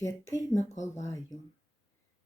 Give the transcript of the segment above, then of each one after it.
Святий Миколаю,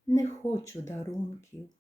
не хочу дарунків,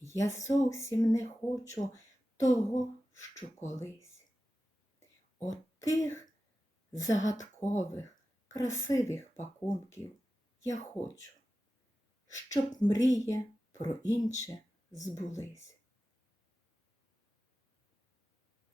я зовсім не хочу того, що колись. Отих загадкових, красивих пакунків я хочу, щоб мріє про інше збулись.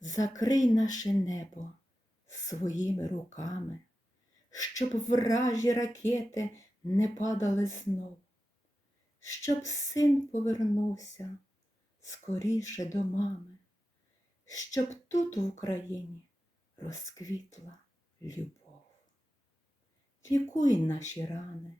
Закрий наше небо своїми руками, щоб вражі ракети не падали знов, щоб син повернувся скоріше до мами, щоб тут в Україні розквітла любов. Лікуй наші рани,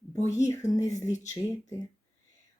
бо їх не злічити,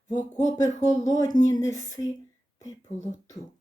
в окопи холодні неси теплоту.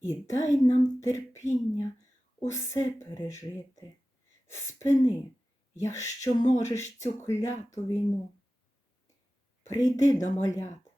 І дай нам терпіння усе пережити, спини, якщо можеш цю кляту війну. Прийди до малят,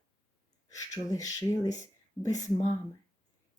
що лишились без мами,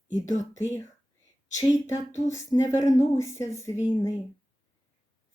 і до тих, чий татусь не вернувся з війни.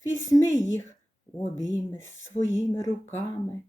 Візьми їх в обійми своїми руками,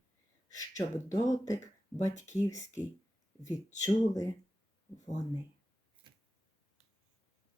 щоб дотик батьківський відчули вони.